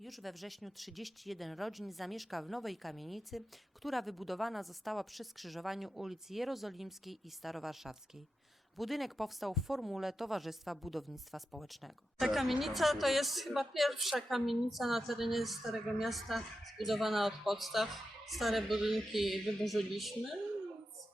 Już we wrześniu 31 rodzin zamieszka w nowej kamienicy, która wybudowana została przy skrzyżowaniu ulic Jerozolimskiej i Starowarszawskiej. Budynek powstał w formule Towarzystwa Budownictwa Społecznego. Ta kamienica to jest chyba pierwsza kamienica na terenie Starego Miasta, zbudowana od podstaw. Stare budynki wyburzyliśmy,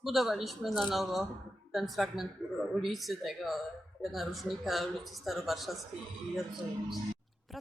zbudowaliśmy na nowo ten fragment ulicy, tego narożnika ulicy Starowarszawskiej i Jerozolimskiej.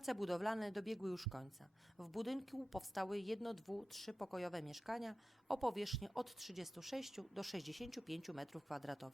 Prace budowlane dobiegły już końca. W budynku powstały jedno, dwu, trzy pokojowe mieszkania o powierzchni od 36 do 65 m2.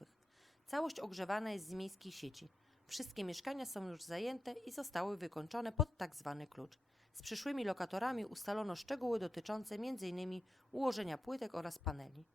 Całość ogrzewana jest z miejskiej sieci. Wszystkie mieszkania są już zajęte i zostały wykończone pod tak zwany klucz. Z przyszłymi lokatorami ustalono szczegóły dotyczące m.in. ułożenia płytek oraz paneli.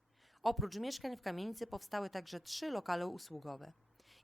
Oprócz mieszkań w kamienicy powstały także trzy lokale usługowe.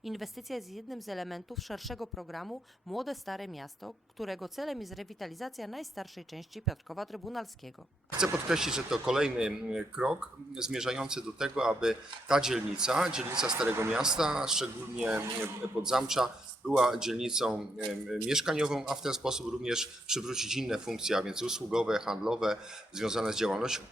Inwestycja jest jednym z elementów szerszego programu Młode Stare Miasto, którego celem jest rewitalizacja najstarszej części Piotrkowa Trybunalskiego. Chcę podkreślić, że to kolejny mm, krok zmierzający do tego, aby ta dzielnica, dzielnica Starego Miasta, szczególnie mm, Podzamcza, była dzielnicą em, mieszkaniową, a w ten sposób również przywrócić inne funkcje, a więc usługowe, handlowe, związane z działalnością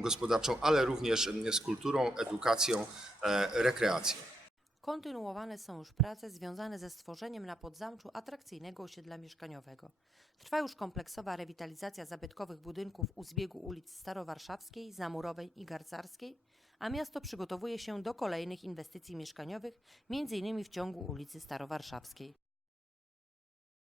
gospodarczą, ale również mm, z kulturą, edukacją, e, rekreacją. Kontynuowane są już prace związane ze stworzeniem na Podzamczu atrakcyjnego osiedla mieszkaniowego. Trwa już kompleksowa rewitalizacja zabytkowych budynków u zbiegu ulic Starowarszawskiej, Zamurowej i Garcarskiej, a miasto przygotowuje się do kolejnych inwestycji mieszkaniowych, m.in. w ciągu ulicy Starowarszawskiej.